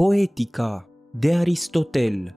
Poetica de Aristotel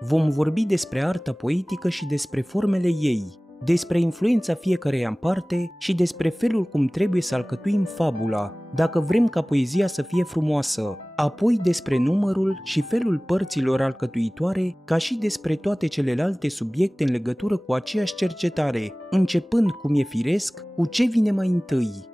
Vom vorbi despre arta poetică și despre formele ei, despre influența fiecăreia în parte și despre felul cum trebuie să alcătuim fabula, dacă vrem ca poezia să fie frumoasă, apoi despre numărul și felul părților alcătuitoare, ca și despre toate celelalte subiecte în legătură cu aceeași cercetare, începând cum e firesc, cu ce vine mai întâi.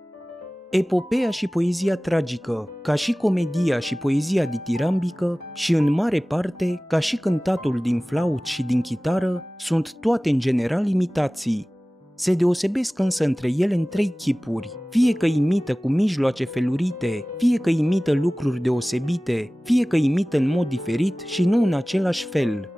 Epopeea și poezia tragică, ca și comedia și poezia ditirambică și în mare parte, ca și cântatul din flaut și din chitară, sunt toate în general imitații. Se deosebesc însă între ele în trei chipuri, fie că imită cu mijloace felurite, fie că imită lucruri deosebite, fie că imită în mod diferit și nu în același fel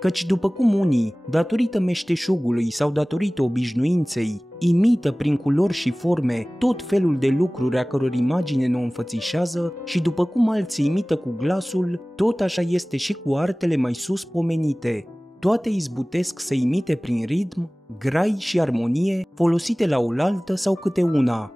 căci după cum unii, datorită meșteșugului sau datorită obișnuinței, imită prin culori și forme tot felul de lucruri a căror imagine ne o înfățișează și după cum alții imită cu glasul, tot așa este și cu artele mai sus pomenite. Toate izbutesc să imite prin ritm, grai și armonie folosite la oaltă sau câte una,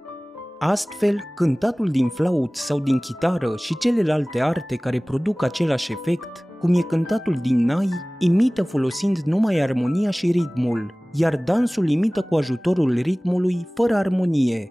Astfel, cântatul din flaut sau din chitară și celelalte arte care produc același efect, cum e cântatul din nai, imită folosind numai armonia și ritmul, iar dansul imită cu ajutorul ritmului fără armonie.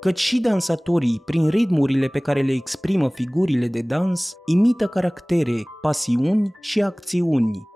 Căci și dansatorii, prin ritmurile pe care le exprimă figurile de dans, imită caractere, pasiuni și acțiuni.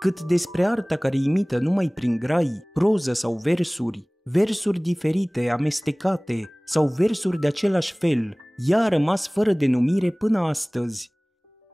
Cât despre arta care imită numai prin grai, proză sau versuri, versuri diferite, amestecate sau versuri de același fel, ea a rămas fără denumire până astăzi.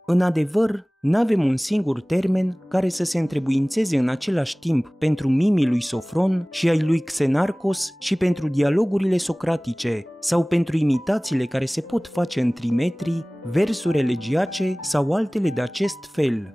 În adevăr, n-avem un singur termen care să se întrebuințeze în același timp pentru mimii lui Sofron și ai lui Xenarcos și pentru dialogurile socratice sau pentru imitațiile care se pot face în trimetri, versuri elegiace sau altele de acest fel.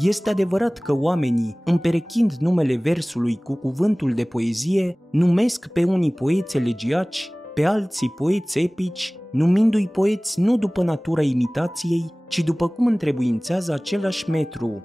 Este adevărat că oamenii, împerechind numele versului cu cuvântul de poezie, numesc pe unii poeți elegiaci, pe alții poeți epici, numindu-i poeți nu după natura imitației, ci după cum întrebuințează același metru.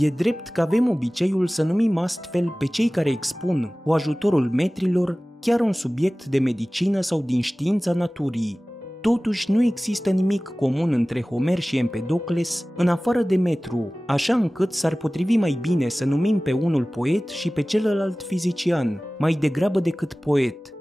E drept că avem obiceiul să numim astfel pe cei care expun, cu ajutorul metrilor, chiar un subiect de medicină sau din știința naturii. Totuși nu există nimic comun între Homer și Empedocles în afară de metru, așa încât s-ar potrivi mai bine să numim pe unul poet și pe celălalt fizician, mai degrabă decât poet.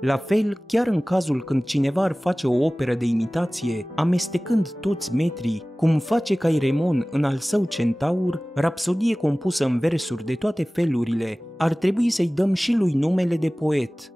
La fel, chiar în cazul când cineva ar face o operă de imitație, amestecând toți metrii, cum face Cairemon în al său Centaur, rapsodie compusă în versuri de toate felurile, ar trebui să-i dăm și lui numele de poet.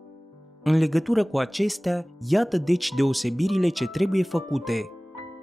În legătură cu acestea, iată deci deosebirile ce trebuie făcute,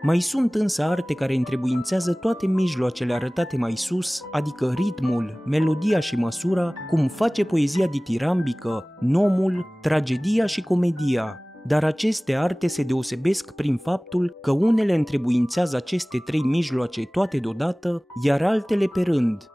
mai sunt însă arte care întrebuințează toate mijloacele arătate mai sus, adică ritmul, melodia și măsura, cum face poezia ditirambică, nomul, tragedia și comedia. Dar aceste arte se deosebesc prin faptul că unele întrebuințează aceste trei mijloace toate deodată, iar altele pe rând.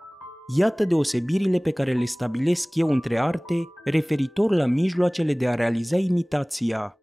Iată deosebirile pe care le stabilesc eu între arte referitor la mijloacele de a realiza imitația.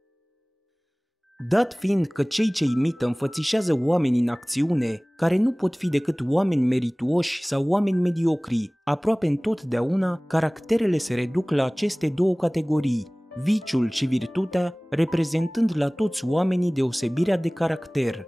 Dat fiind că cei ce imită înfățișează oameni în acțiune, care nu pot fi decât oameni merituoși sau oameni mediocri, aproape întotdeauna caracterele se reduc la aceste două categorii, viciul și virtutea reprezentând la toți oamenii deosebirea de caracter.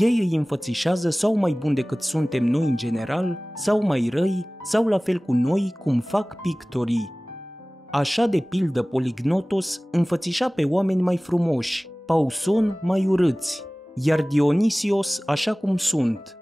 Ei îi înfățișează sau mai bun decât suntem noi în general, sau mai răi, sau la fel cu noi cum fac pictorii. Așa de pildă Polignotos înfățișa pe oameni mai frumoși, Pauson mai urâți, iar Dionisios așa cum sunt.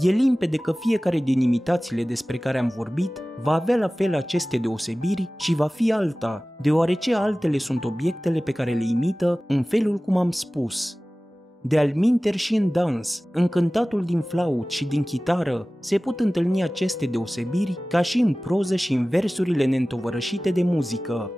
E limpede că fiecare din imitațiile despre care am vorbit va avea la fel aceste deosebiri și va fi alta, deoarece altele sunt obiectele pe care le imită în felul cum am spus. De alminter și în dans, în cântatul din flaut și din chitară, se pot întâlni aceste deosebiri ca și în proză și în versurile neîntovărășite de muzică,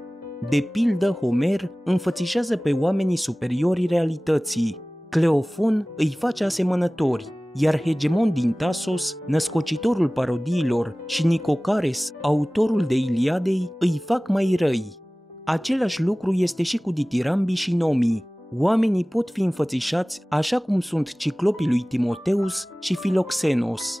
de pildă, Homer înfățișează pe oamenii superiori realității. Cleofon îi face asemănători, iar Hegemon din Tasos, născocitorul parodiilor, și Nicocares, autorul de Iliadei, îi fac mai răi. Același lucru este și cu ditirambii și nomii. Oamenii pot fi înfățișați așa cum sunt ciclopii lui Timoteus și Filoxenos.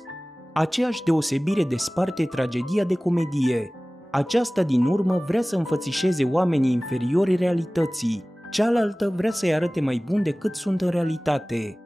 Aceeași deosebire desparte tragedia de comedie, aceasta din urmă vrea să înfățișeze oamenii inferiori realității, cealaltă vrea să-i arate mai bun decât sunt în realitate.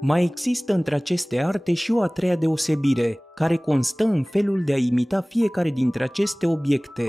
Mai există între aceste arte și o a treia deosebire, care constă în felul de a imita fiecare dintre aceste obiecte.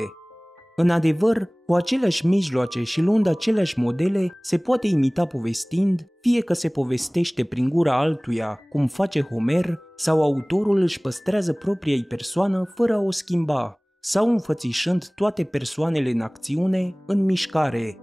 În adevăr, cu aceleași mijloace și luând aceleași modele, se poate imita povestind, fie că se povestește prin gura altuia, cum face Homer, sau autorul își păstrează propria persoană fără a o schimba, sau înfățișând toate persoanele în acțiune, în mișcare.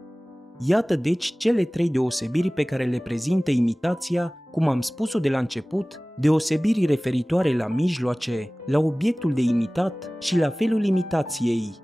Iată deci cele trei deosebiri pe care le prezintă imitația, cum am spus-o de la început, deosebiri referitoare la mijloace, la obiectul de imitat și la felul imitației.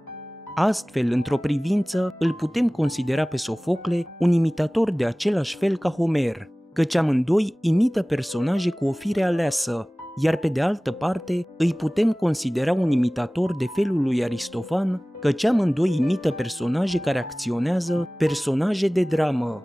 Astfel, într-o privință, îl putem considera pe Sofocle un imitator de același fel ca Homer, căci amândoi imită personaje cu o fire aleasă, iar pe de altă parte îi putem considera un imitator de felul lui Aristofan, căci amândoi imită personaje care acționează, personaje de dramă.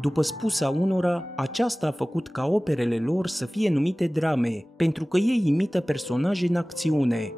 După spusa unora, aceasta a făcut ca operele lor să fie numite drame, pentru că ei imită personaje în acțiune.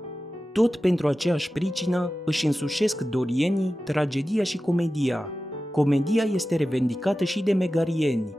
Tot pentru aceeași pricină își însușesc dorienii, tragedia și comedia. Comedia este revendicată și de megarieni,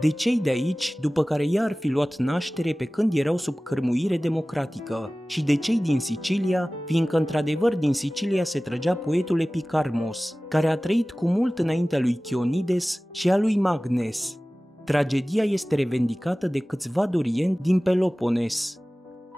de cei de aici, după care ea ar fi luat naștere pe când erau sub cărmuire democratică, și de cei din Sicilia, fiindcă într-adevăr din Sicilia se trăgea poetul Epicarmos, care a trăit cu mult înaintea lui Chionides și a lui Magnes. Tragedia este revendicată de câțiva dorieni din Pelopones.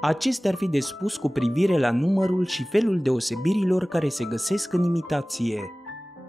Acestea ar fi de spus cu privire la numărul și felul deosebirilor care se găsesc în imitație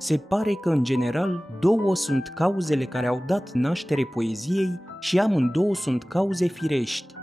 se pare că în general două sunt cauzele care au dat naștere poeziei și amândouă sunt cauze firești.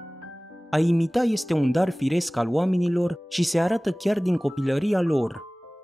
A imita este un dar firesc al oamenilor și se arată chiar din copilăria lor.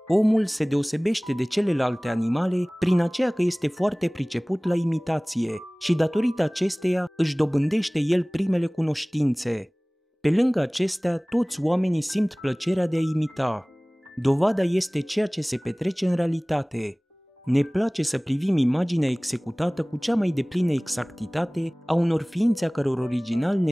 Omul se deosebește de celelalte animale prin aceea că este foarte priceput la imitație și datorită acesteia își dobândește el primele cunoștințe. Pe lângă acestea, toți oamenii simt plăcerea de a imita, Dovada este ceea ce se petrece în realitate. Ne place să privim imaginea executată cu cea mai deplină exactitate a unor ființe a căror original ne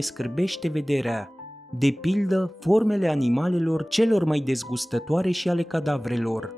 scârbește vederea, de pildă formele animalelor celor mai dezgustătoare și ale cadavrelor.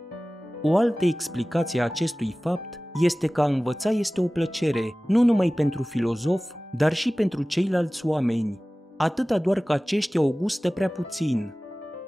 O altă explicație a acestui fapt este că a învăța este o plăcere, nu numai pentru filozof, dar și pentru ceilalți oameni, atâta doar că aceștia o gustă prea puțin,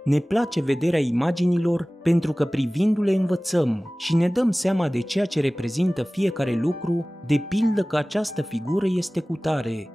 ne place vederea imaginilor pentru că privindu-le învățăm și ne dăm seama de ceea ce reprezintă fiecare lucru, de pildă că această figură este cu tare.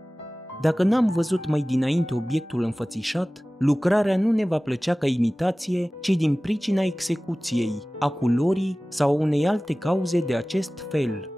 Dacă n-am văzut mai dinainte obiectul înfățișat, lucrarea nu ne va plăcea ca imitație, ci din pricina execuției, a culorii sau unei alte cauze de acest fel.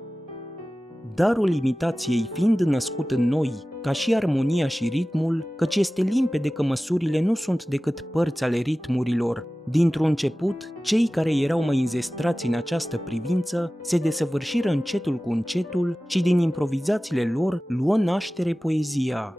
Darul imitației fiind născut în noi ca și armonia și ritmul, căci este limpede că măsurile nu sunt decât părți ale ritmurilor. Dintr-un început, cei care erau mai înzestrați în această privință se desăvârșiră încetul cu încetul și din improvizațiile lor luă naștere poezia.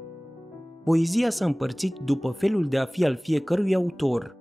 Poezia s-a împărțit după felul de a fi al fiecărui autor.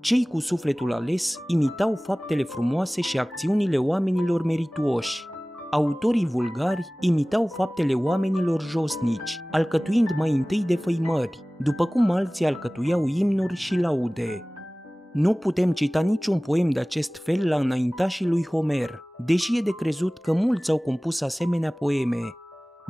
Cei cu sufletul ales imitau faptele frumoase și acțiunile oamenilor merituoși, autorii vulgari imitau faptele oamenilor josnici, alcătuind mai întâi de făimări, după cum alții alcătuiau imnuri și laude. Nu putem cita niciun poem de acest fel la înaintașii lui Homer, deși e de crezut că mulți au compus asemenea poeme.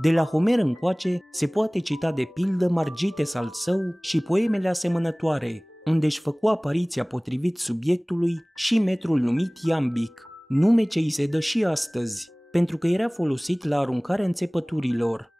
De la Homer încoace se poate cita de pildă Margites al său și poemele asemănătoare, unde își făcu apariția potrivit subiectului și metrul numit iambic, nume ce îi se dă și astăzi, pentru că era folosit la aruncarea înțepăturilor.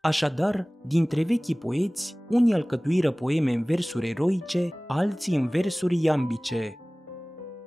Așadar, dintre vechii poeți, unii alcătuiră poeme în versuri eroice, alții în versuri iambice.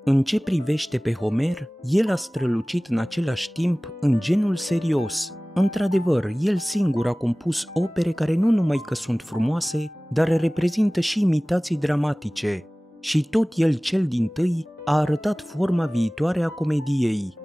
În ce privește pe Homer, el a strălucit în același timp în genul serios. Într-adevăr, el singur a compus opere care nu numai că sunt frumoase, dar reprezintă și imitații dramatice, și tot el cel din tâi a arătat forma viitoare a comediei.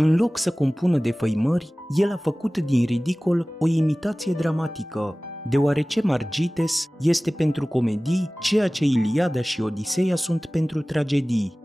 În loc să compună de făimări, el a făcut din ridicol o imitație dramatică, deoarece Margites este pentru comedii ceea ce Iliada și Odiseea sunt pentru tragedii.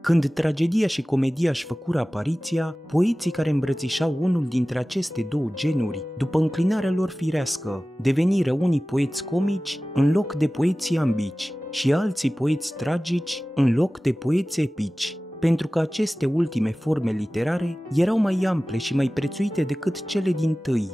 Când tragedia și comedia își făcură apariția, poeții care îmbrățișau unul dintre aceste două genuri, după înclinarea lor firească, deveniră unii poeți comici în loc de poeți ambici și alții poeți tragici în loc de poeți epici pentru că aceste ultime forme literare erau mai ample și mai prețuite decât cele din tâi.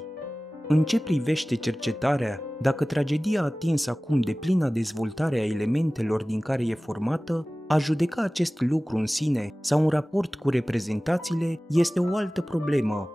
În ce privește cercetarea, dacă tragedia a atins acum de plină dezvoltare a elementelor din care e formată, a judeca acest lucru în sine sau în raport cu reprezentațiile este o altă problemă.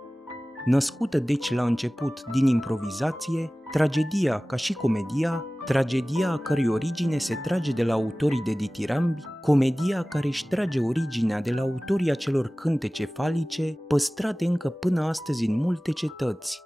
Născută deci la început din improvizație, tragedia, ca și comedia, tragedia a cărei origine se trage de la autorii de ditirambi, comedia care își trage originea de la autorii acelor cântece falice, păstrate încă până astăzi în multe cetăți.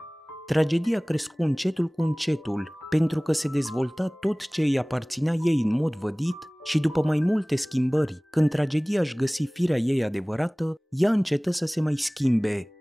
Tragedia crescu încetul cu încetul, pentru că se dezvolta tot ce îi aparținea ei în mod vădit și după mai multe schimbări, când tragedia își găsi firea ei adevărată, ea încetă să se mai schimbe.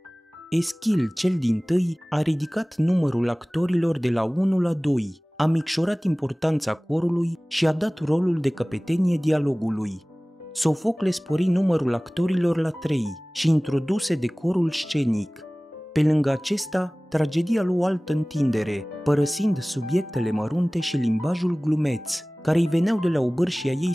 Eschil, cel din tâi, a ridicat numărul actorilor de la 1 la 2, a micșorat importanța corului și a dat rolul de căpetenie dialogului. Sofocle spori numărul actorilor la 3 și introduse decorul scenic. Pe lângă acesta, tragedia luă altă întindere, părăsind subiectele mărunte și limbajul glumeț, care îi veneau de la obârșia ei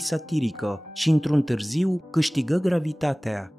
satirică și într-un târziu câștigă gravitatea.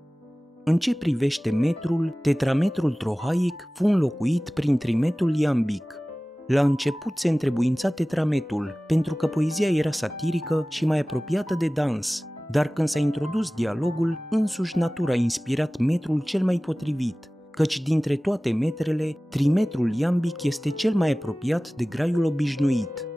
În ce privește metrul, tetrametrul trohaic fu înlocuit prin trimetrul iambic. La început se întrebuința tetrametul, pentru că poezia era satirică și mai apropiată de dans, dar când s-a introdus dialogul, însuși natura a inspirat metrul cel mai potrivit, căci dintre toate metrele, trimetrul iambic este cel mai apropiat de graiul obișnuit.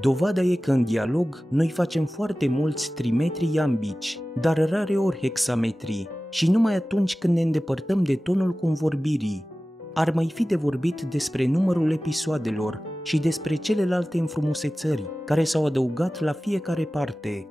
Dovada e că în dialog noi facem foarte mulți trimetri iambici, dar rare ori hexametri, și numai atunci când ne îndepărtăm de tonul convorbirii. Ar mai fi de vorbit despre numărul episoadelor și despre celelalte înfrumusețări care s-au adăugat la fiecare parte.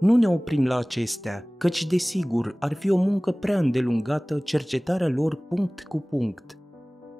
Nu ne oprim la acestea, căci desigur ar fi o muncă prea îndelungată cercetarea lor punct cu punct.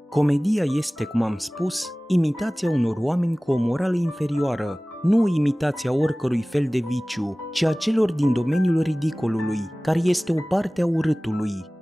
Comedia este, cum am spus, imitația unor oameni cu o morală inferioară, nu imitația oricărui fel de viciu, ci a celor din domeniul ridicolului, care este o parte a urâtului.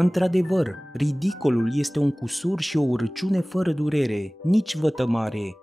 Într-adevăr, ridicolul este un cusur și o urăciune fără durere, nici vătămare.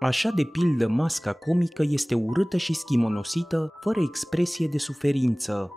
Așa de pildă masca comică este urâtă și schimonosită, fără expresie de suferință.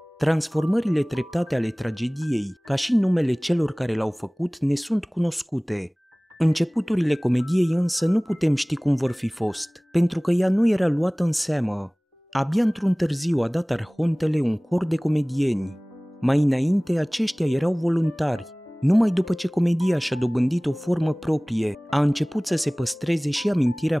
Transformările treptate ale tragediei, ca și numele celor care l-au făcut, ne sunt cunoscute, Începuturile comediei însă nu putem ști cum vor fi fost, pentru că ea nu era luată în seamă. Abia într-un târziu a dat arhontele un cor de comedieni. Mai înainte, aceștia erau voluntari. Numai după ce comedia și-a dobândit o formă proprie, a început să se păstreze și amintirea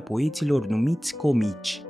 poeților numiți comici.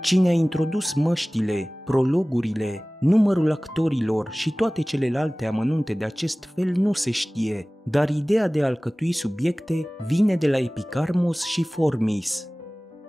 Cine a introdus măștile, prologurile, numărul actorilor și toate celelalte amănunte de acest fel nu se știe, dar ideea de a alcătui subiecte vine de la Epicarmos și Formis.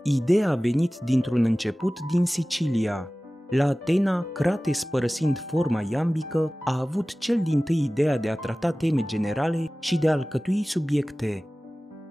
Ideea a venit dintr-un început din Sicilia. La Atena, Crates părăsind forma iambică, a avut cel din tâi ideea de a trata teme generale și de a alcătui subiecte.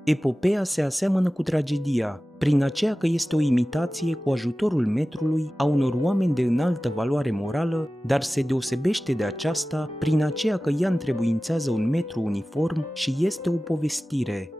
Epopeea se aseamănă cu tragedia, prin aceea că este o imitație cu ajutorul metrului a unor oameni de înaltă valoare morală, dar se deosebește de aceasta prin aceea că ea întrebuințează un metru uniform și este o povestire.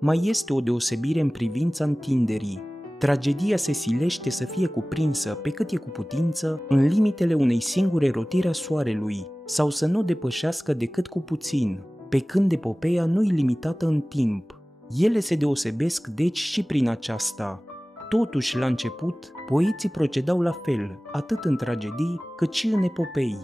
Mai este o deosebire în privința întinderii. Tragedia se silește să fie cuprinsă pe cât e cu putință în limitele unei singure rotiri a soarelui, sau să nu depășească decât cu puțin, pe când epopeea nu e limitată în timp, ele se deosebesc deci și prin aceasta. Totuși, la început, poeții procedau la fel, atât în tragedii cât și în epopei.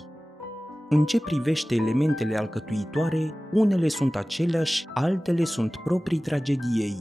În ce privește elementele alcătuitoare, unele sunt aceleași, altele sunt proprii tragediei.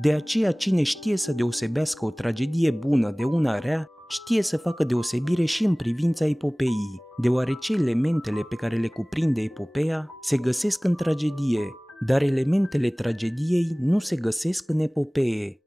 De aceea cine știe să deosebească o tragedie bună de una rea, știe să facă deosebire și în privința epopeii, deoarece elementele pe care le cuprinde epopeea se găsesc în tragedie, dar elementele tragediei nu se găsesc în epopee.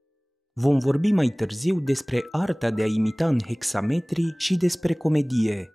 Vom vorbi mai târziu despre arta de a imita în hexametri și despre comedie.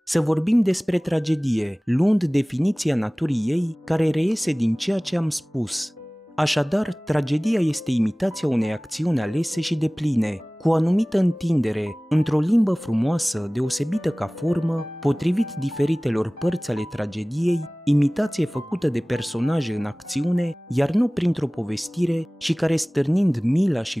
Să vorbim despre tragedie, luând definiția naturii ei care reiese din ceea ce am spus, Așadar, tragedia este imitația unei acțiuni alese și depline, cu o anumită întindere, într-o limbă frumoasă, deosebită ca formă, potrivit diferitelor părți ale tragediei, imitație făcută de personaje în acțiune, iar nu printr-o povestire și care stârnind mila și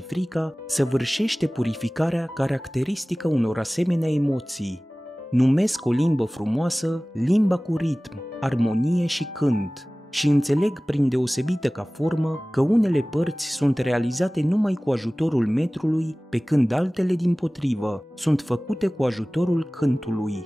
frica, săvârșește purificarea caracteristică unor asemenea emoții. Numesc o limbă frumoasă limba cu ritm, armonie și cânt, și înțeleg prin deosebită ca formă că unele părți sunt realizate numai cu ajutorul metrului, pe când altele din potrivă sunt făcute cu ajutorul cântului.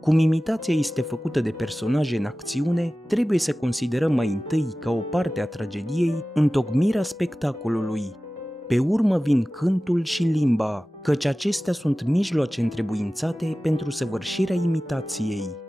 Cum imitația este făcută de personaje în acțiune, trebuie să considerăm mai întâi ca o parte a tragediei întocmirea spectacolului. Pe urmă vin cântul și limba, căci acestea sunt mijloace întrebuințate pentru săvârșirea imitației.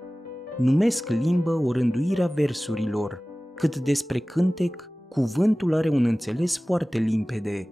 Numesc limbă o rânduire a versurilor, cât despre cântec, cuvântul are un înțeles foarte limpede.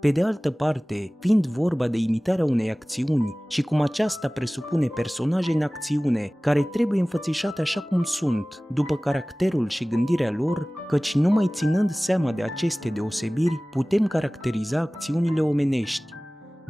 Pe de altă parte, fiind vorba de imitarea unei acțiuni și cum aceasta presupune personaje în acțiune care trebuie înfățișate așa cum sunt, după caracterul și gândirea lor, căci numai ținând seama de aceste deosebiri putem caracteriza acțiunile omenești.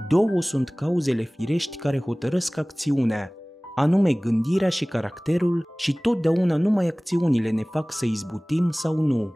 Două sunt cauzele firești care hotărăsc acțiunea, anume gândirea și caracterul și totdeauna numai acțiunile ne fac să izbutim sau nu.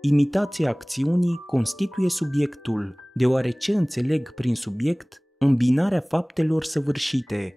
Imitația acțiunii constituie subiectul, deoarece înțeleg prin subiect îmbinarea faptelor săvârșite.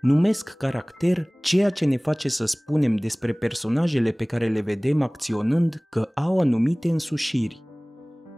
Numesc caracter ceea ce ne face să spunem despre personajele pe care le vedem acționând că au anumite însușiri.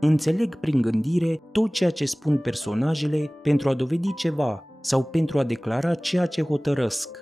Înțeleg prin gândire tot ceea ce spun personajele pentru a dovedi ceva sau pentru a declara ceea ce hotărăsc.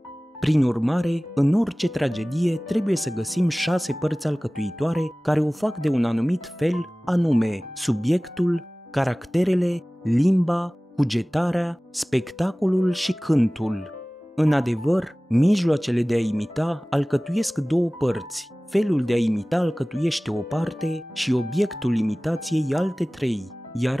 Prin urmare, în orice tragedie trebuie să găsim șase părți alcătuitoare care o fac de un anumit fel, anume subiectul, caracterele, limba, cugetarea, spectacolul și cântul. În adevăr, mijloacele de a imita alcătuiesc două părți, felul de a imita alcătuiește o parte și obiectul imitației alte trei, iar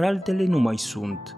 altele nu mai sunt.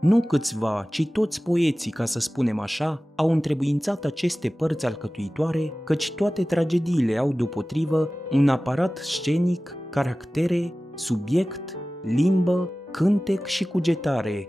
Nu câțiva, ci toți poeții, ca să spunem așa, au întrebuințat aceste părți alcătuitoare, căci toate tragediile au deopotrivă un aparat scenic, caractere, subiect, limbă, cântec și cugetare.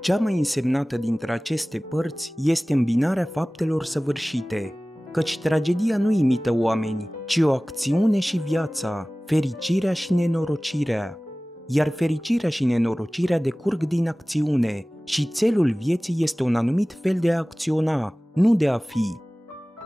Cea mai însemnată dintre aceste părți este îmbinarea faptelor săvârșite, căci tragedia nu imită oameni, ci o acțiune și viața, fericirea și nenorocirea, iar fericirea și nenorocirea decurg din acțiune și țelul vieții este un anumit fel de a acționa, nu de a fi.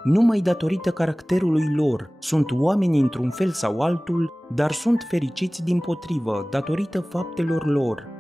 Numai datorită caracterului lor sunt oameni într-un fel sau altul, dar sunt fericiți din potrivă, datorită faptelor lor.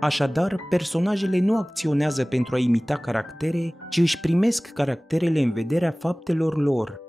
Așadar, personajele nu acționează pentru a imita caractere, ci își primesc caracterele în vederea faptelor lor,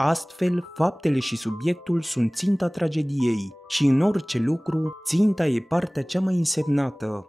Astfel, faptele și subiectul sunt ținta tragediei și în orice lucru, ținta e partea cea mai însemnată.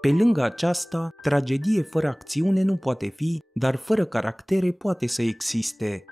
Pe lângă aceasta, tragedie fără acțiune nu poate fi, dar fără caractere poate să existe.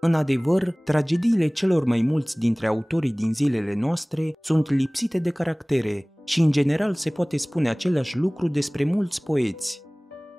În adevăr, tragediile celor mai mulți dintre autorii din zilele noastre sunt lipsite de caractere și în general se poate spune același lucru despre mulți poeți.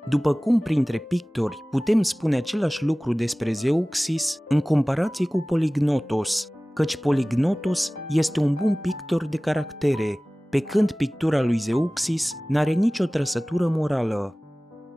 După cum printre pictori putem spune același lucru despre Zeuxis în comparație cu Polignotos, căci Polignotos este un bun pictor de caractere, pe când pictura lui Zeuxis n-are nicio trăsătură morală.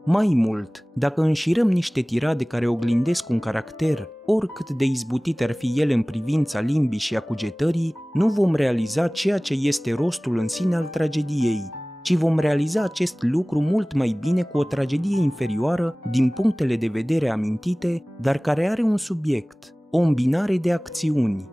Mai mult, dacă înșirăm niște tirade care oglindesc un caracter, oricât de izbutit ar fi el în privința limbii și a cugetării, nu vom realiza ceea ce este rostul în sine al tragediei, ci vom realiza acest lucru mult mai bine cu o tragedie inferioară din punctele de vedere amintite, dar care are un subiect, o îmbinare de acțiuni.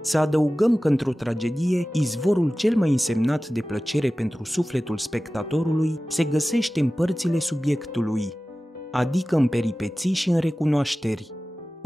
Să adăugăm că într-o tragedie, izvorul cel mai însemnat de plăcere pentru sufletul spectatorului se găsește în părțile subiectului, adică în peripeții și în recunoașteri,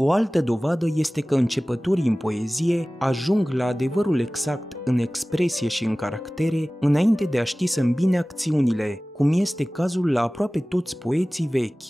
o altă dovadă este că începătorii în poezie ajung la adevărul exact în expresie și în caractere înainte de a ști să îmbine acțiunile, cum este cazul la aproape toți poeții vechi.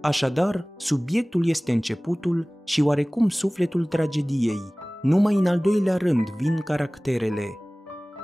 Așadar, subiectul este începutul și oarecum sufletul tragediei. Numai în al doilea rând vin caracterele.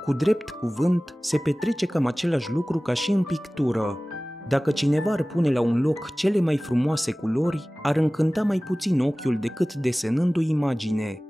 Cu drept cuvânt, se petrece cam același lucru ca și în pictură, dacă cineva ar pune la un loc cele mai frumoase culori, ar încânta mai puțin ochiul decât desenându imagine.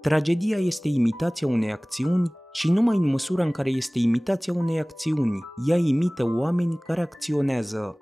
Tragedia este imitația unei acțiuni și numai în măsura în care este imitația unei acțiuni, ea imită oameni care acționează.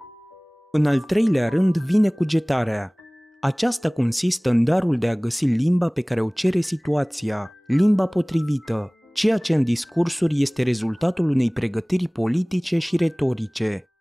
În al treilea rând vine cugetarea. Aceasta consistă în darul de a găsi limba pe care o cere situația, limba potrivită, ceea ce în discursuri este rezultatul unei pregătiri politice și retorice.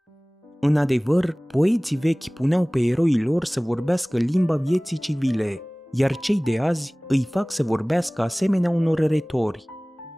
În adevăr, poeții vechi puneau pe eroii lor să vorbească limba vieții civile, iar cei de azi îi fac să vorbească asemenea unor retori.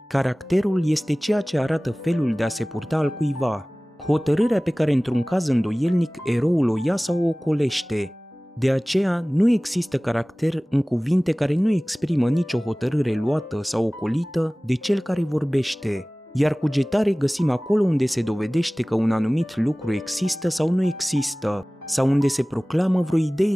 Caracterul este ceea ce arată felul de a se purta al cuiva, hotărârea pe care într-un caz îndoielnic eroul o ia sau o ocolește. De aceea, nu există caracter în cuvinte care nu exprimă nicio hotărâre luată sau ocolită de cel care vorbește, iar cugetare găsim acolo unde se dovedește că un anumit lucru există sau nu există, sau unde se proclamă vreo idee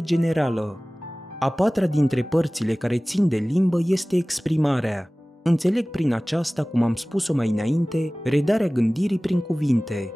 generală. A patra dintre părțile care țin de limbă este exprimarea. Înțeleg prin aceasta, cum am spus-o mai înainte, redarea gândirii prin cuvinte.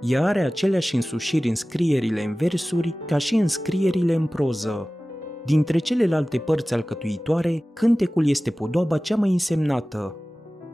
Ea are aceleași însușiri în scrierile în versuri ca și în scrierile în proză. Dintre celelalte părți alcătuitoare, cântecul este podoaba cea mai însemnată,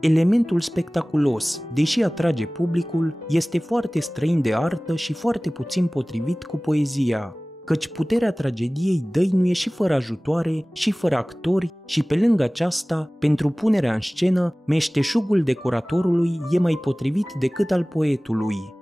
Elementul spectaculos, deși atrage publicul, este foarte străin de artă și foarte puțin potrivit cu poezia, căci puterea tragediei dăinuie și fără ajutoare și fără actori și pe lângă aceasta, pentru punerea în scenă, meșteșugul decoratorului e mai potrivit decât al poetului.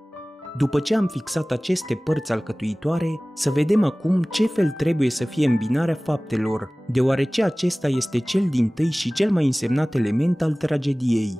După ce am fixat aceste părți alcătuitoare, să vedem acum ce fel trebuie să fie îmbinarea faptelor, deoarece acesta este cel din tâi și cel mai însemnat element al tragediei.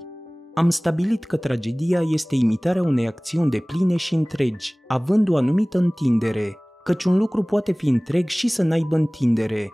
Am stabilit că tragedia este imitarea unei acțiuni de pline și întregi, având o anumită întindere, căci un lucru poate fi întreg și să n-aibă întindere.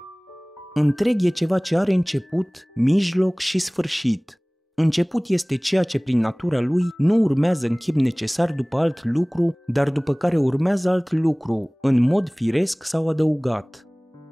Întreg e ceva ce are început, mijloc și sfârșit. Început este ceea ce prin natura lui nu urmează în chip necesar după alt lucru, dar după care urmează alt lucru, în mod firesc sau adăugat.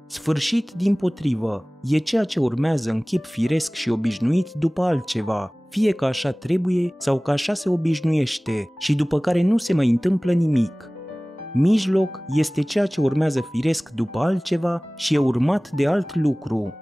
Sfârșit, din potrivă, e ceea ce urmează în chip firesc și obișnuit după altceva, fie că așa trebuie sau că așa se obișnuiește și după care nu se mai întâmplă nimic. Mijloc este ceea ce urmează firesc după altceva și e urmat de alt lucru,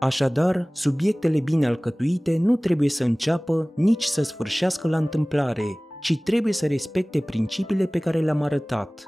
Așadar, subiectele bine alcătuite nu trebuie să înceapă nici să sfârșească la întâmplare, ci trebuie să respecte principiile pe care le-am arătat.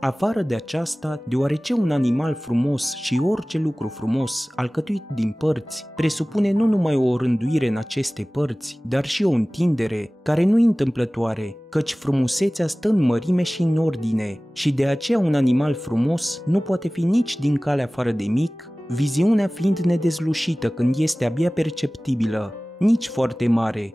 Afară de aceasta, deoarece un animal frumos și orice lucru frumos, alcătuit din părți, presupune nu numai o rânduire în aceste părți, dar și o întindere, care nu-i întâmplătoare, căci frumusețea stă în mărime și în ordine, și de aceea un animal frumos nu poate fi nici din calea afară de mic, viziunea fiind nedezlușită când este abia perceptibilă, nici foarte mare,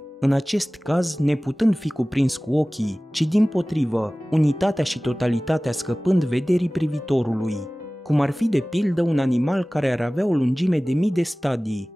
în acest caz neputând fi cuprins cu ochii, ci din potrivă, unitatea și totalitatea scăpând vederii privitorului, cum ar fi de pildă un animal care ar avea o lungime de mii de stadii.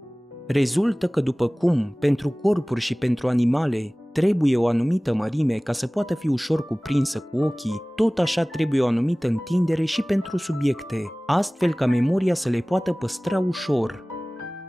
Rezultă că după cum, pentru corpuri și pentru animale, trebuie o anumită mărime ca să poată fi ușor cuprinsă cu ochii, tot așa trebuie o anumită întindere și pentru subiecte, astfel ca memoria să le poată păstra ușor.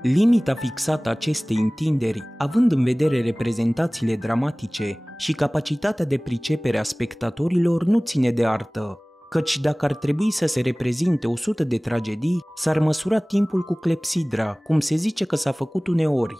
Limita fixată acestei întinderi, având în vedere reprezentațiile dramatice și capacitatea de pricepere a spectatorilor, nu ține de artă, căci dacă ar trebui să se reprezinte 100 de tragedii, s-ar măsura timpul cu clepsidra, cum se zice că s-a făcut uneori,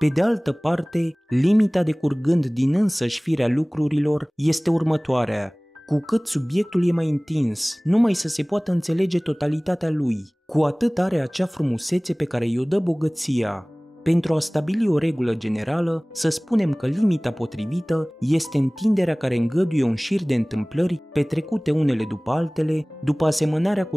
pe de altă parte, limita decurgând din însăși firea lucrurilor este următoarea. Cu cât subiectul e mai întins, numai să se poată înțelege totalitatea lui, cu atât are acea frumusețe pe care i-o dă bogăția. Pentru a stabili o regulă generală, să spunem că limita potrivită este întinderea care îngăduie un șir de întâmplări petrecute unele după altele, după asemănarea cu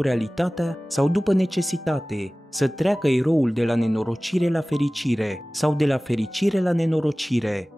realitatea sau după necesitate, să treacă eroul de la nenorocire la fericire sau de la fericire la nenorocire.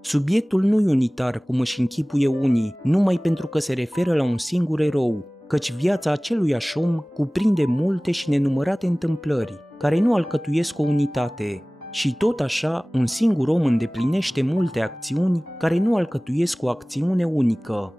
Subiectul nu e unitar cum își închipuie unii, numai pentru că se referă la un singur erou, căci viața acelui om cuprinde multe și nenumărate întâmplări, care nu alcătuiesc o unitate, și tot așa, un singur om îndeplinește multe acțiuni care nu alcătuiesc o acțiune unică.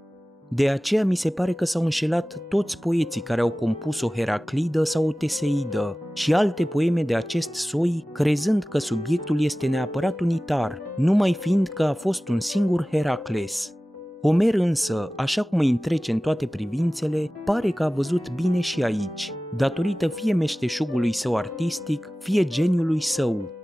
De aceea mi se pare că s-au înșelat toți poeții care au compus o Heraclidă sau o Teseidă și alte poeme de acest soi, crezând că subiectul este neapărat unitar, numai fiind că a fost un singur Heracles. Homer însă, așa cum îi întrece în toate privințele, pare că a văzut bine și aici, datorită fie meșteșugului său artistic, fie geniului său,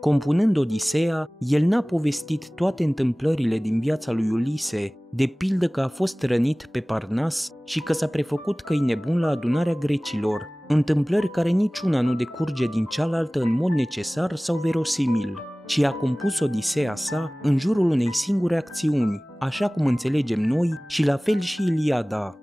Compunând Odiseea, el n-a povestit toate întâmplările din viața lui Ulise, de pildă că a fost rănit pe Parnas și că s-a prefăcut că e nebun la adunarea grecilor, întâmplări care niciuna nu decurge din cealaltă în mod necesar sau verosimil, ci a compus Odiseea sa în jurul unei singure acțiuni, așa cum înțelegem noi și la fel și Iliada.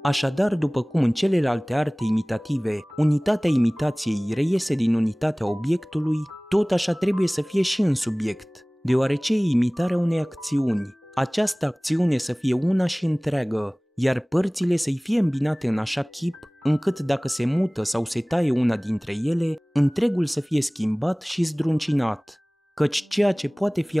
Așadar, după cum în celelalte arte imitative, unitatea imitației reiese din unitatea obiectului, tot așa trebuie să fie și în subiect, deoarece e imitarea unei acțiuni. Această acțiune să fie una și întreagă, iar părțile să-i fie îmbinate în așa chip încât dacă se mută sau se taie una dintre ele, întregul să fie schimbat și zdruncinat, căci ceea ce poate fi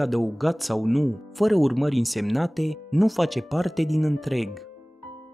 adăugat sau nu, fără urmări însemnate, nu face parte din întreg.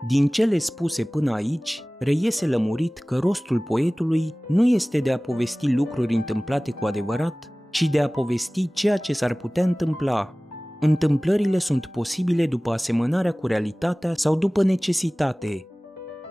Din cele spuse până aici, reiese lămurit că rostul poetului nu este de a povesti lucruri întâmplate cu adevărat, ci de a povesti ceea ce s-ar putea întâmpla. Întâmplările sunt posibile după asemănarea cu realitatea sau după necesitate.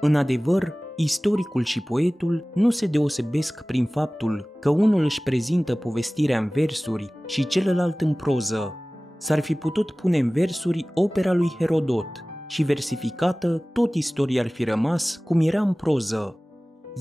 În adevăr, istoricul și poetul nu se deosebesc prin faptul că unul își prezintă povestirea în versuri și celălalt în proză. S-ar fi putut pune în versuri opera lui Herodot și versificată tot istoria ar fi rămas cum era în proză.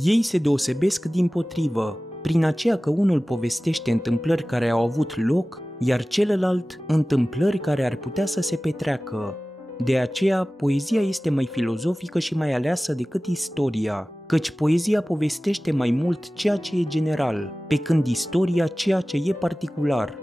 Ei se deosebesc din potrivă, prin aceea că unul povestește întâmplări care au avut loc, iar celălalt întâmplări care ar putea să se petreacă. De aceea, poezia este mai filozofică și mai aleasă decât istoria, căci poezia povestește mai mult ceea ce e general, pe când istoria ceea ce e particular.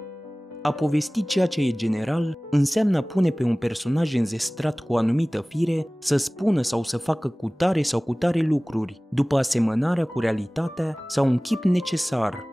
A povesti ceea ce e general înseamnă a pune pe un personaj înzestrat cu o anumită fire să spună sau să facă cu tare sau cu tare lucruri, după asemănarea cu realitatea sau un chip necesar.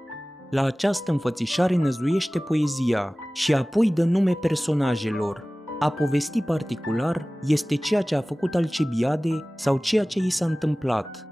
La această înfățișare năzuiește poezia și apoi dă nume personajelor, a povesti particular este ceea ce a făcut Alcibiade sau ceea ce i s-a întâmplat.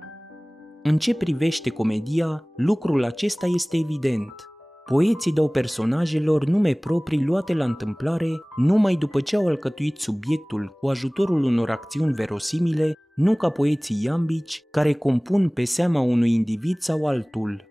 În ce privește comedia, lucrul acesta este evident. Poeții dau personajelor nume proprii luate la întâmplare numai după ce au alcătuit subiectul cu ajutorul unor acțiuni verosimile, nu ca poeții iambici care compun pe seama unui individ sau altul.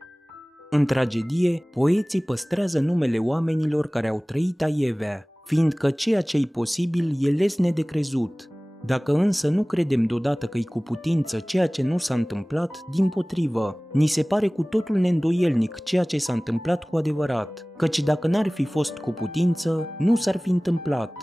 În tragedie, poeții păstrează numele oamenilor care au trăit aievea, fiindcă ceea ce e posibil e lesne de crezut. Dacă însă nu credem deodată că e cu putință ceea ce nu s-a întâmplat, din potrivă, ni se pare cu totul neîndoielnic ceea ce s-a întâmplat cu adevărat, căci dacă n-ar fi fost cu putință, nu s-ar fi întâmplat.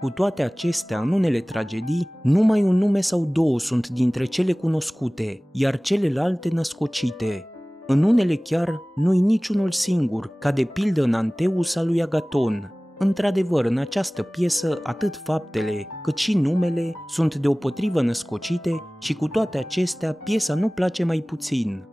Cu toate acestea, în unele tragedii, numai un nume sau două sunt dintre cele cunoscute, iar celelalte născocite. În unele chiar nu-i niciunul singur, ca de pildă în Anteus al lui Agaton, Într-adevăr, în această piesă, atât faptele cât și numele sunt deopotrivă născocite și cu toate acestea, piesa nu place mai puțin.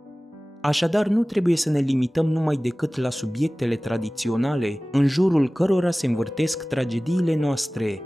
Așadar, nu trebuie să ne limităm numai decât la subiectele tradiționale în jurul cărora se învârtesc tragediile noastre.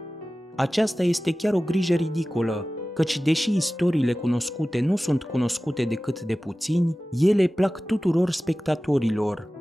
Aceasta este chiar o grijă ridicolă, căci deși istoriile cunoscute nu sunt cunoscute decât de puțini, ele plac tuturor spectatorilor.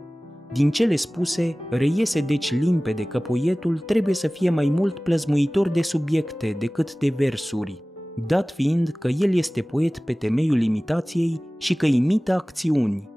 Din cele spuse, reiese deci limpede că poetul trebuie să fie mai mult plăzmuitor de subiecte decât de versuri, dat fiind că el este poet pe temeiul imitației și că imită acțiuni.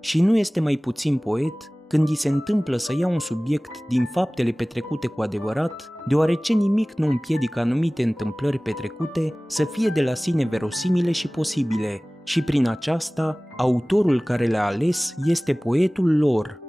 Și nu este mai puțin poet când îi se întâmplă să ia un subiect din faptele petrecute cu adevărat, deoarece nimic nu împiedică anumite întâmplări petrecute să fie de la sine verosimile și posibile, și prin aceasta, autorul care le-a ales este poetul lor,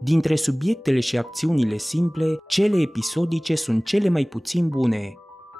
Dintre subiectele și acțiunile simple, cele episodice sunt cele mai puțin bune.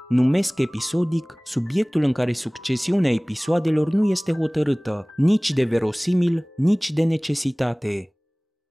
Numesc episodic subiectul în care succesiunea episoadelor nu este hotărâtă, nici de verosimil, nici de necesitate.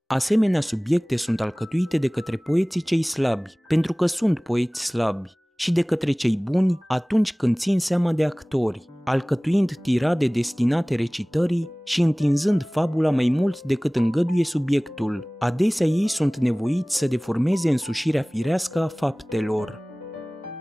Asemenea subiecte sunt alcătuite de către poeții cei slabi, pentru că sunt poeți slabi, și de către cei buni atunci când țin seama de actori, alcătuind tirade destinate recitării și întinzând fabula mai mult decât îngăduie subiectul. Adesea ei sunt nevoiți să deformeze însușirea firească a faptelor.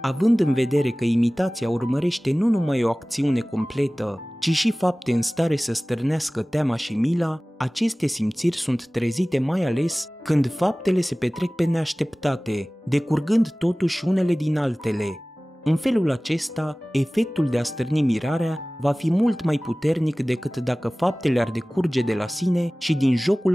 Având în vedere că imitația urmărește nu numai o acțiune completă, ci și fapte în stare să stârnească teama și mila, aceste simțiri sunt trezite mai ales când faptele se petrec pe neașteptate, decurgând totuși unele din altele. În felul acesta, efectul de a stârni mirarea va fi mult mai puternic decât dacă faptele ar decurge de la sine și din jocul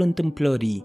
întâmplării.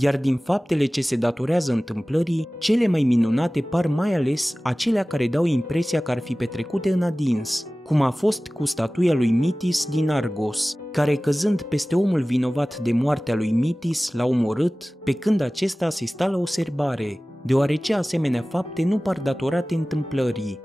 Iar din faptele ce se datorează întâmplării, cele mai minunate par mai ales acelea care dau impresia că ar fi petrecute în adins, cum a fost cu statuia lui Mitis din Argos, care căzând peste omul vinovat de moartea lui Mitis l-a omorât, pe când acesta asista la o serbare, deoarece asemenea fapte nu par datorate întâmplării.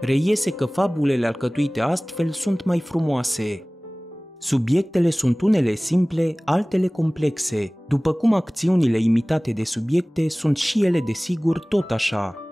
reiese că fabulele alcătuite astfel sunt mai frumoase. Subiectele sunt unele simple, altele complexe, după cum acțiunile imitate de subiecte sunt și ele desigur tot așa.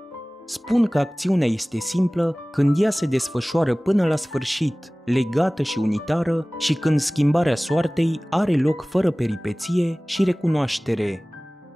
Spun că acțiunea este simplă când ea se desfășoară până la sfârșit, legată și unitară și când schimbarea soartei are loc fără peripeție și recunoaștere.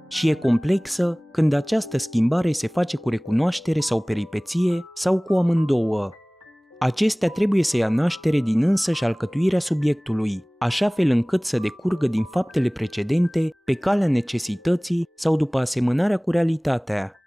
Și e complexă când această schimbare se face cu recunoaștere sau peripeție sau cu amândouă. Acestea trebuie să ia naștere din însăși alcătuirea subiectului, așa fel încât să decurgă din faptele precedente pe calea necesității sau după asemănarea cu realitatea.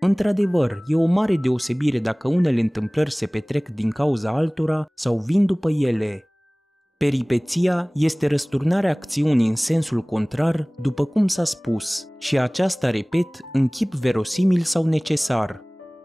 Într-adevăr, e o mare deosebire dacă unele întâmplări se petrec din cauza altora sau vin după ele. Peripeția este răsturnarea acțiunii în sensul contrar, după cum s-a spus, și aceasta, repet, în chip verosimil sau necesar.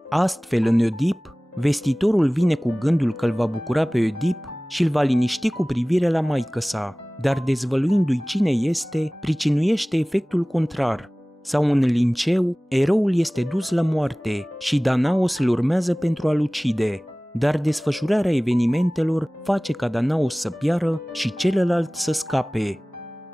Astfel, în Oedip, vestitorul vine cu gândul că îl va bucura pe Oedip și îl va liniști cu privire la maică sa, dar dezvăluindu-i cine este, pricinuiește efectul contrar, sau în linceu, eroul este dus la moarte și Danaos îl urmează pentru a-l ucide, dar desfășurarea evenimentelor face ca Danaos să piară și celălalt să scape.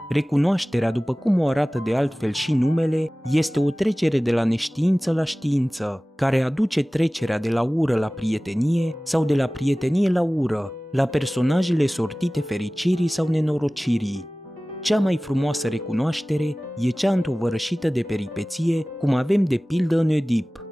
Recunoașterea, după cum o arată de altfel și numele, este o trecere de la neștiință la știință, care aduce trecerea de la ură la prietenie sau de la prietenie la ură, la personajele sortite fericirii sau nenorocirii. Cea mai frumoasă recunoaștere e cea întovărășită de peripeție, cum avem de pildă în Oedip.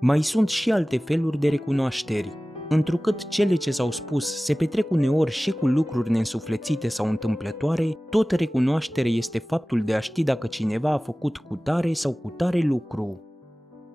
Mai sunt și alte feluri de recunoașteri, întrucât cele ce s-au spus se petrec uneori și cu lucruri neînsuflețite sau întâmplătoare, tot recunoaștere este faptul de a ști dacă cineva a făcut cu tare sau cu tare lucru.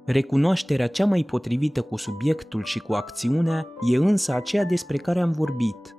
Recunoașterea cea mai potrivită cu subiectul și cu acțiunea e însă aceea despre care am vorbit –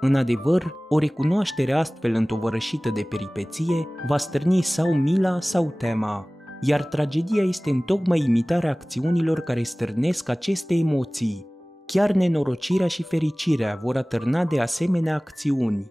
în adevăr, o recunoaștere astfel întovărășită de peripeție va stârni sau mila sau tema, iar tragedia este întocmai imitarea acțiunilor care stârnesc aceste emoții. Chiar nenorocirea și fericirea vor atârna de asemenea acțiuni.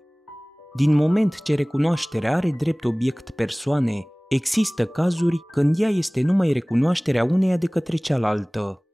Din moment ce recunoașterea are drept obiect persoane, există cazuri când ea este numai recunoașterea uneia de către cealaltă.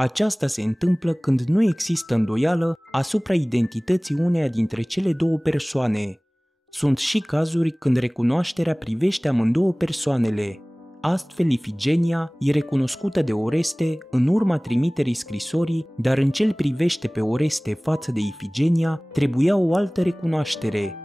Aceasta se întâmplă când nu există îndoială asupra identității uneia dintre cele două persoane. Sunt și cazuri când recunoașterea privește amândouă persoanele. Astfel, Ifigenia e recunoscută de Oreste în urma trimiterii scrisorii, dar în cel privește pe Oreste față de Ifigenia, trebuia o altă recunoaștere.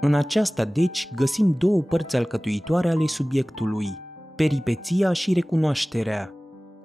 În aceasta, deci, găsim două părți alcătuitoare ale subiectului, peripeția și recunoașterea.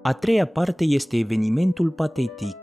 A treia parte este evenimentul patetic.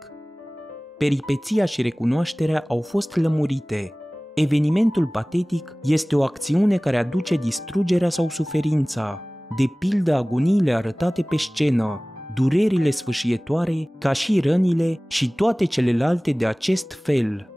Peripeția și recunoașterea au fost lămurite. Evenimentul patetic este o acțiune care aduce distrugerea sau suferința, de pildă agoniile arătate pe scenă, durerile sfâșietoare, ca și rănile și toate celelalte de acest fel.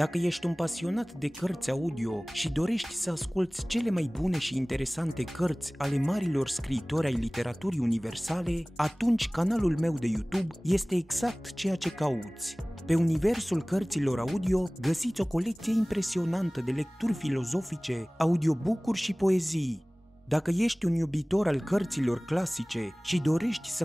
Dacă ești un pasionat de cărți audio și dorești să asculți cele mai bune și interesante cărți ale marilor scriitori ai literaturii universale, atunci canalul meu de YouTube este exact ceea ce cauți. Pe universul cărților audio găsiți o colecție impresionantă de lecturi filozofice, audiobook-uri și poezii, dacă ești un iubitor al cărților clasice și dorești să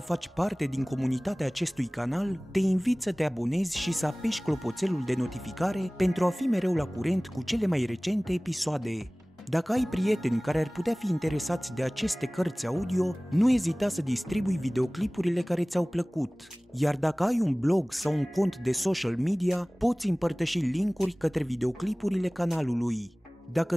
faci parte din comunitatea acestui canal, te invit să te abonezi și să apeși clopoțelul de notificare pentru a fi mereu la curent cu cele mai recente episoade. Dacă ai prieteni care ar putea fi interesați de aceste cărți audio, nu ezita să distribui videoclipurile care ți-au plăcut. Iar dacă ai un blog sau un cont de social media, poți împărtăși linkuri către videoclipurile canalului. Dacă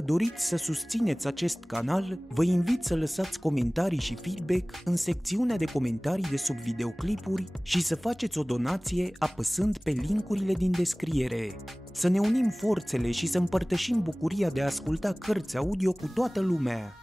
doriți să susțineți acest canal, vă invit să lăsați comentarii și feedback în secțiunea de comentarii de sub videoclipuri și să faceți o donație apăsând pe linkurile din descriere. Să ne unim forțele și să împărtășim bucuria de a asculta cărți audio cu toată lumea.